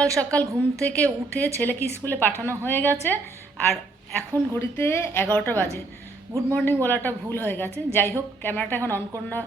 সকাল সকাল ঘুম থেকে উঠে ছেলেকে স্কুলে পাঠানো হয়ে গেছে আর এখন ঘড়িতে এগারোটা বাজে। গুড মর্নিং বলাটা ভুল হয়ে গেছে। যাই হোক, ক্যামেরাটা এখন অন করনা,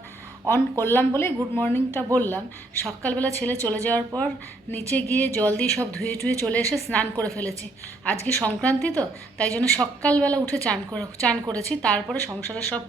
অন করলাম বলে গুড মর্নিংটা বললাম। সকালবেলা ছেলে চলে যাওয়ার পর নিচে গিয়ে জল দিয়ে সব ধুয়ে টুয়ে চলে এসে স্নান করে ফেলেছি। আজকে সংক্রান্তি তো, তাই জন্য সকালবেলা উঠে চান করে, চান করেছি। তারপরে সংসারের সব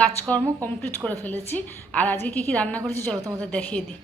কাজকর্ম কমপ্লিট করে ফেলেছি। আর আজকে কী কী রান্না করেছি চলো তোমাদের দেখিয়ে দিই।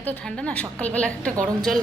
এত ঠান্ডা না, সকালবেলা একটা গরম জল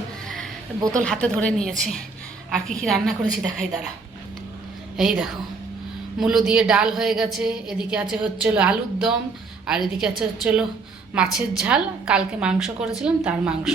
বোতল হাতে ধরে নিয়েছি। আর কী কী রান্না করেছি দেখাই, দাঁড়া। এই দেখো, মূলো দিয়ে ডাল হয়ে গেছে, এদিকে আছে হচ্ছিল আলুর দম, আর এদিকে আছে হচ্ছিল মাছের ঝাল। কালকে মাংস করেছিলাম, তার মাংস।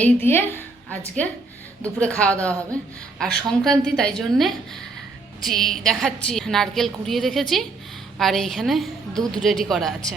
এই দিয়ে আজকে দুপুরে খাওয়া দাওয়া হবে। আর সংক্রান্তি, তাই জন্যে দেখাচ্ছি। নারকেল কুড়িয়ে রেখেছি, আর এইখানে দুধ রেডি করা আছে।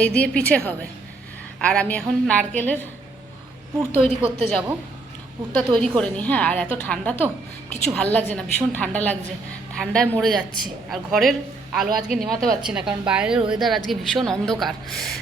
এই দিয়ে পিঠে হবে। আর আমি এখন নারকেলের পুর তৈরি করতে যাব। পুরটা তৈরি করে নিই হ্যাঁ আর এত ঠান্ডা তো, কিছু ভালো লাগছে না, ভীষণ ঠান্ডা লাগছে। ঠান্ডায় মরে যাচ্ছি, আর ঘরের আলো আজকে নেমাতে পারছি না, কারণ বাইরের ওয়েদার আজকে ভীষণ অন্ধকার।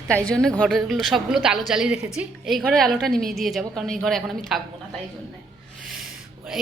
তাই জন্য ঘরেরগুলো, সবগুলো তো আলো জ্বালিয়ে রেখেছি। এই ঘরের আলোটা নিমিয়ে দিয়ে যাব, কারণ এই ঘরে এখন আমি থাকব না, তাই জন্যে।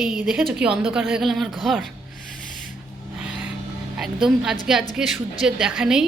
এই দেখেছ কি অন্ধকার হয়ে গেল আমার ঘর। একদম আজকে আজকে সূর্যের দেখা নেই,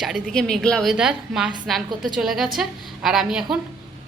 চারিদিকে মেঘলা ওয়েদার মা স্নান করতে চলে গেছে, আর আমি এখন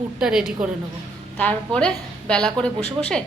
পুরটা রেডি করে নেব। তারপরে বেলা করে বসে বসে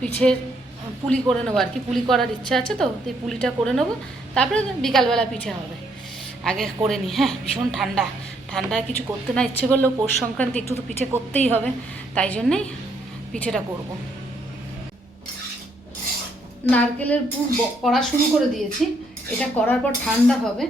পিঠের পুলি করে নেব আর কি, পুলি করার ইচ্ছা আছে তো এই পুলিটা করে নেব। তারপরে বিকালবেলা পিঠে হবে। আগে করে নিই হ্যাঁ ভীষণ ঠান্ডা। ঠান্ডায় কিছু করতে না ইচ্ছে করলেও পৌষ সংক্রান্তি একটু তো পিঠে করতেই হবে, তাই জন্যেই পিঠেটা করব। নারকেলের পুর করা শুরু করে দিয়েছি। এটা করার পর ঠান্ডা হবে,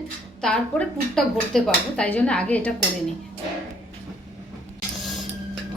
তারপরে পুরটা ভরতে পারব, তাই জন্য আগে এটা করে নিই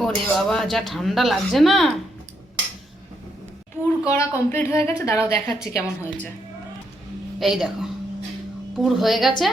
ওরে বাবা, যা ঠান্ডা লাগছে না। পুর করা কমপ্লিট হয়ে গেছে, দাঁড়াও দেখাচ্ছি কেমন হয়েছে। এই দেখো, পুর হয়ে গেছে।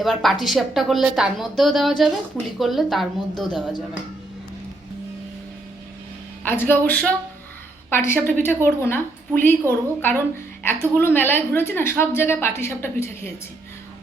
এবার পাটি শেপটা করলে তার মধ্যেও দেওয়া যাবে, পুলি করলে তার মধ্যেও দেওয়া যাবে। আজকে অবশ্য পাটিসাপটা পিঠে করব না, পুলিই করব, কারণ এতগুলো মেলায় ঘুরেছি না, সব জায়গায় পাটিসাপটা পিঠে খেয়েছি।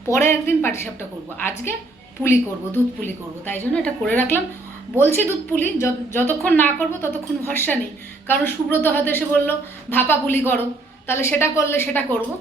পরে একদিন পাটিসাপটা করব, আজকে পুলি করব, দুধ পুলি করব, তাই জন্য এটা করে রাখলাম। বলছি দুধ পুলি যত- যতক্ষণ না করব ততক্ষণ ভরসা নেই। কারণ সুব্রত হয়তো এসে বলল ভাপা পুলি করো তাহলে সেটা করলে সেটা করব।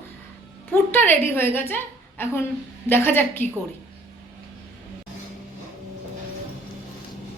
পুরটা রেডি হয়ে গেছে এখন দেখা যাক কি করি।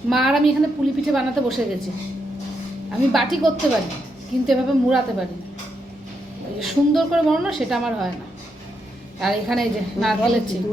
মা আর আমি এখানে পুলি পিঠে বানাতে বসে গেছি। আমি বাটি করতে পারি কিন্তু এভাবে মুড়াতে পারি না। সুন্দর করে বানানো সেটা আমার হয় না। আর এখানে এই যে নারকেলের চিনি।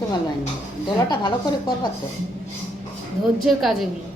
তো ভালো হয়নি দোলাটা ভালো করে করবার তো। ধৈর্যের কাজ এগুলো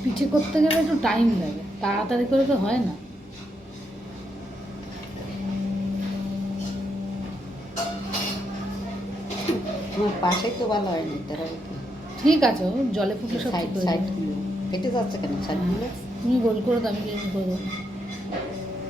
পিঠে করতে গেলে একটু টাইম লাগে তাড়াতাড়ি করে তো হয় না। পাশেই তো ভালো হয়নি তারা ঠিক আছে জলে ফুটলে সব সাইড ঠিক হয়ে ফেটে যাচ্ছে কেন? তুমি গোল করে তো আমি এরকম করে দেবো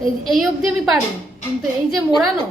এই এই অবধি আমি পারি কিন্তু এই যে মোড়ানো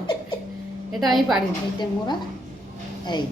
এটা আমি পারি না। এইটা মোড়া এই।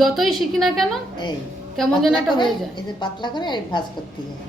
যতই শিখি না কেন এই। কেমন যেন একটা হয়ে যায়। এই যে পাতলা করে এই ভাজ করতে হবে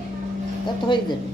তা তো হয়ে যাবে।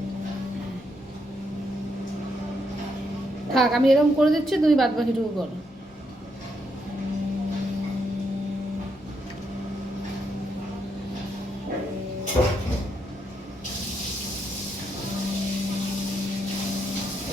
থাক আমি এরকম করে দিচ্ছি তুমি বাদ বাকিটুকু করো।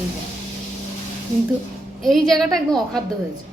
এই কিন্তু এই জায়গাটা একদম অখাদ্য হয়েছে।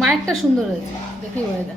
মায়েরটা সুন্দর হয়েছে। দেখি হয়ে যা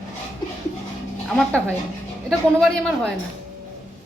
আমারটা হয় না। এটা কোনোবারই আমার হয় না।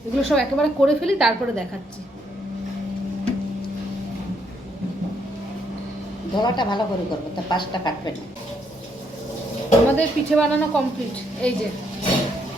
এগুলো সব একেবারে করে ফেলি তারপরে দেখাচ্ছি। দোলাটা ভালো করে করব তা পাশটা কাটবে না। আমাদের পিঠে বানানো কমপ্লিট এই যে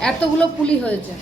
এতগুলো পুলি হয়েছে।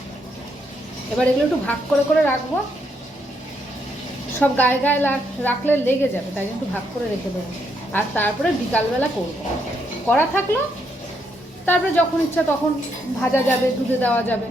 এবার এগুলো একটু ভাগ করে করে রাখব। সব গায়ে গায়ে রাখলে লেগে যাবে, তাই একটু ভাগ করে রেখে দেবো। আর তারপরে বিকালবেলা করব। করা থাকল, তারপরে যখন ইচ্ছা তখন ভাজা যাবে, দুধে দেওয়া যাবে।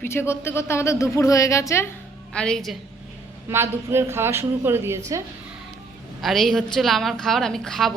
পিঠে করতে করতে আমাদের দুপুর হয়ে গেছে, আর এই যে মা দুপুরের খাওয়া শুরু করে দিয়েছে। আর এই হচ্ছে আমার খাওয়ার, আমি খাব।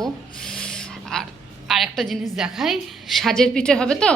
আর একটা জিনিস দেখাই, সাজের পিঠে হবে তো?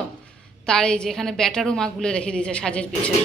তার এই যে এখানে ব্যাটারও মা গুলে রেখে দিয়েছে সাজের পিঠে।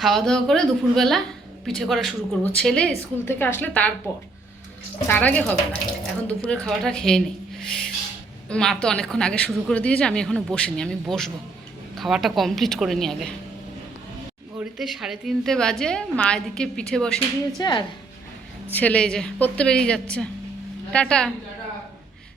খাওয়া দাওয়া করে দুপুরবেলা পিঠে করা শুরু করব। ছেলে স্কুল থেকে আসলে তারপর। তার আগে হবে না। এখন দুপুরের খাওয়াটা খেয়ে নিই। মা তো অনেকক্ষণ আগে শুরু করে দিয়েছে, আমি এখনও বসিনি, আমি বসবো। খাওয়াটা কমপ্লিট করে নিই আগে। ঘড়িতে সাড়ে তিনটে বাজে, মা এদিকে পিঠে বসিয়ে দিয়েছে আর ছেলে এই যে পড়তে বেরিয়ে যাচ্ছে। টাটা।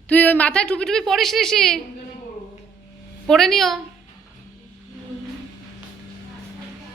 তুই ওই মাথায় টুপি টুপি পরিস ঋষি পরে নিও।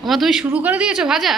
আমার তুমি শুরু করে দিয়েছ ভাজা?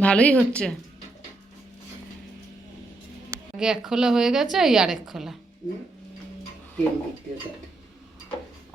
ভালোই হচ্ছে। আগে এক খোলা হয়ে গেছে, এই আর এক খোলা।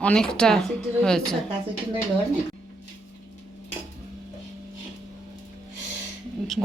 অনেকটা হয়েছে। হয়।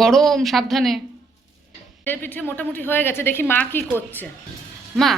গরম, সাবধানে। পিঠে পিঠে মোটামুটি হয়ে গেছে দেখি মা কি করছে। মা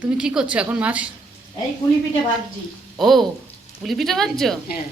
তুমি কি করছ এখন মাছ? এই কুলি পিঠে ভাজছি। ও পুলি পিঠে ভাজছো? হ্যাঁ।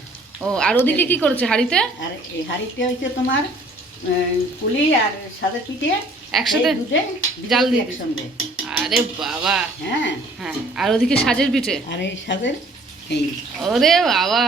ও আর ওদিকে কি করছে হাড়িতে? আর এই হাঁড়িতে হচ্ছে তোমার কুলি আর সাদা পিঠে একসাথে দুধে জাল দিয়ে একসঙ্গে। আরে বাবা। হ্যাঁ। হ্যাঁ আর ওদিকে সাজের পিঠে? আর এই এই। ওরে বাবা।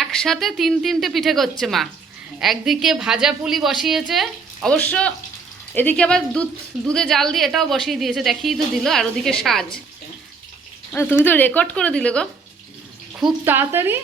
একসাথে তিন তিনটে পিঠে করছে মা। একদিকে ভাজা পুলি বসিয়েছে অবশ্য এদিকে আবার দুধ দুধে জাল দিয়ে এটাও বসিয়ে দিয়েছে দেখিয়ে তো দিল আর ওদিকে সাজ। আরে, তুমি তো রেকর্ড করে দিলে গো। খুব তাড়াতাড়ি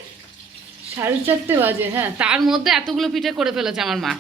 সাড়ে চারটে বাজে হ্যাঁ তার মধ্যে এতগুলো পিঠে করে ফেলেছে আমার মা।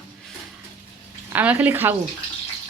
আমরা খালি খাব।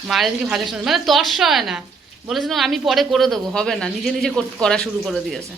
মার এদিকে ভাজা শুনে মানে তর্স হয় না। বলেছিলাম আমি পরে করে দেবো হবে না নিজে নিজে করা শুরু করে দিয়েছে।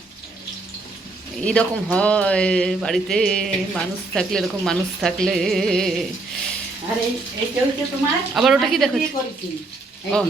এইরকম হয় বাড়িতে মানুষ থাকলে এরকম মানুষ থাকলে। আবার ওটা কি ও।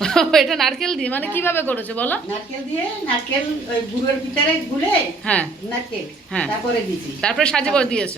এটা নারকেল দিয়ে মানে কীভাবে করেছে বলো? নারকেল দিয়ে নারকেল ওই গুড়ের ভিতরে গুলে হ্যাঁ। নারকেল হ্যাঁ। তারপরে দিছি তারপরে সাজে পর দিয়েছ?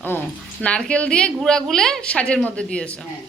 ও নারকেল দিয়ে গুঁড়া গুলে সাজের মধ্যে দিয়েছ? হ্যাঁ।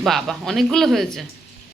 বাবা অনেকগুলো হয়েছে।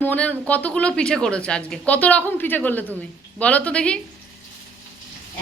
মনের কতগুলো পিঠে করেছ আজকে? কত রকম পিঠে করলে তুমি? বলো তো দেখি।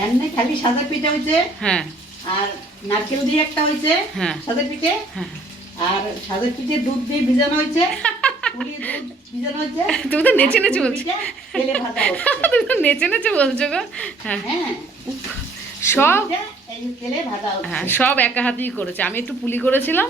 এমনি খালি সাদা পিঠে হয়েছে হ্যাঁ। আর নারকেল দিয়ে একটা হয়েছে হ্যাঁ। সাদা পিঠে। হ্যাঁ। আর সাদা পিঠে দুধ দিয়ে ভিজানো হয়েছে তুমি তো নেচে নেচে বলছো। তুমি তো নেচে নেচে বলছো গো। হ্যাঁ। হ্যাঁ। সব হ্যাঁ সব একা হাতেই করেছে। আমি একটু পুলি করেছিলাম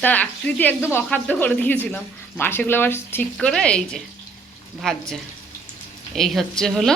তার আকৃতি একদম অখাদ্য করে দিয়েছিলাম। মা সেগুলো আবার ঠিক করে এই যে ভাজছে। এই হচ্ছে হলো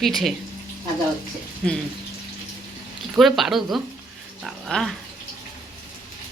পিঠে। ভাজা হচ্ছে। হুম। কী করে পারো গো? বাবা।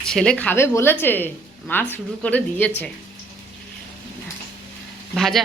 ছেলে খাবে বলেছে মা শুরু করে দিয়েছে। ভাজা।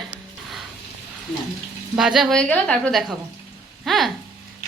ভাজা হয়ে গেলে তারপরে দেখাবো। হ্যাঁ?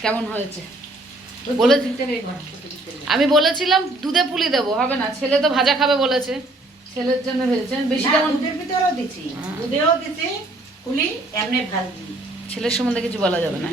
কেমন হয়েছে? বলে আমি বলেছিলাম দুধে পুলি দেবো হবে না। ছেলে তো ভাজা খাবে বলেছে। ছেলের জন্য ভেজেছে। বেশি না, কেমন? দুধের ভিতরেও দিছি। হ্যাঁ। দুধেও দিছি পুলি এমনি ছেলের সম্বন্ধে কিছু বলা যাবে না।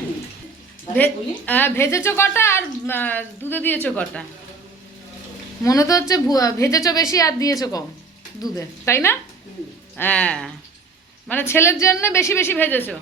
ভেজেছো কটা আর দুধে দিয়েছ কটা? মনে তো হচ্ছে ভেজেছো বেশি আর দিয়েছ কম দুধে, তাই না? হ্যাঁ মানে ছেলের জন্য বেশি বেশি ভেজেছো।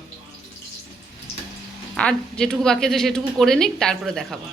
আর যেটুকু বাকি আছে সেটুকু করে নিক, তারপরে দেখাবো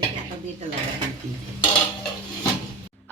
দেখি একটা দিয়ে এটা লাগাই দিই।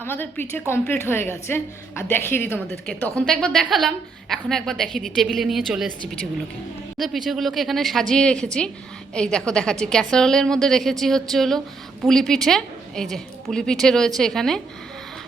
আমাদের পিঠে কমপ্লিট হয়ে গেছে। আর দেখিয়ে দিই তোমাদেরকে। তখন তো একবার দেখালাম, এখন একবার দেখিয়ে দিই। টেবিলে নিয়ে চলে এসেছি পিঠেগুলোকে। আমাদের পিঠেগুলোকে এখানে সাজিয়ে রেখেছি। এই দেখো, দেখাচ্ছি। ক্যাসারোলের মধ্যে রেখেছি হচ্ছে হলো পুলি পিঠে। এই যে, পুলি পিঠে রয়েছে এখানে।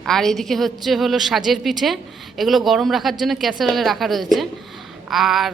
আর এদিকে হচ্ছে হলো সাজের পিঠে। এগুলো গরম রাখার জন্য ক্যাসারোলে রাখা রয়েছে। আর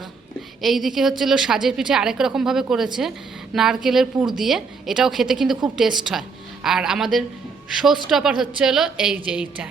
এই দিকে হচ্ছে হলো সাজের পিঠে আরেক রকমভাবে করেছে। নারকেলের পুর দিয়ে। এটাও খেতে কিন্তু খুব টেস্ট হয়। আর আমাদের শো স্টপার হচ্ছে হলো এই যে এইটা।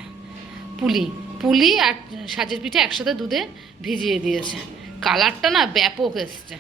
পুলি পুলি আর সাজের পিঠে একসাথে দুধে ভিজিয়ে দিয়েছে। কালারটা না ব্যাপক এসছে।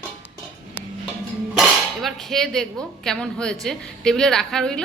এবার খেয়ে দেখব কেমন হয়েছে। টেবিলে রাখা রইল।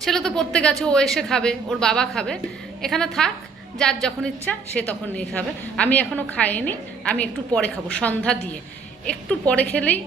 ছেলে তো পড়তে গেছে ও এসে খাবে, ওর বাবা খাবে। এখানে থাক, যার যখন ইচ্ছা সে তখন নিয়ে খাবে। আমি এখনও খাইনি, আমি একটু পরে খাব, সন্ধ্যা দিয়ে। একটু পরে খেলেই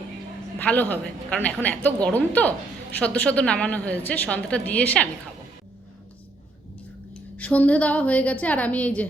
ভালো হবে। কারণ এখন এত গরম তো, সদ্য সদ্য নামানো হয়েছে, সন্ধ্যাটা দিয়ে এসে আমি খাব। সন্ধে দেওয়া হয়ে গেছে আর আমি এই যে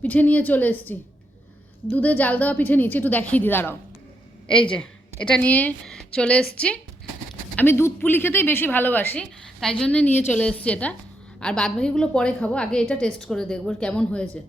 পিঠে নিয়ে চলে এসেছি। দুধে জাল দেওয়া পিঠে নিয়েছি, একটু দেখিয়ে দি দাঁড়াও। এই যে, এটা নিয়ে চলে এসেছি। আমি দুধ পুলি খেতেই বেশি ভালোবাসি, তাই জন্য নিয়ে চলে এসেছি এটা। আর বাদ বাকিগুলো পরে খাব, আগে এটা টেস্ট করে দেখব কেমন হয়েছে।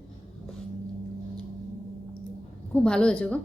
খুব ভালো হয়েছে গো।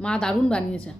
মা দারুণ বানিয়েছে।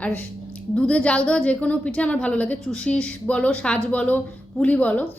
আর দুধে জাল দেওয়া যে কোনো পিঠে আমার ভালো লাগে। চুষিস বলো, সাজ বলো পুলি বলো।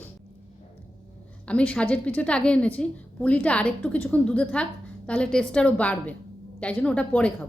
আমি সাজের পিঠেটা আগে এনেছি। পুলিটা আরেকটু কিছুক্ষণ দুধে থাক, তাহলে টেস্ট আরও বাড়বে। তাই জন্য ওটা পরে খাব।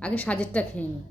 আগে সাজেরটা খেয়ে নিই।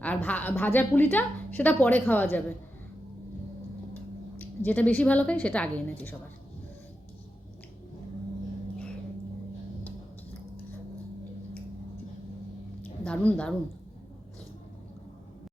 আর ভাজা পুলিটা সেটা পরে খাওয়া যাবে। যেটা বেশি ভালো খাই সেটা আগে এনেছি সবার। দারুণ দারুণ।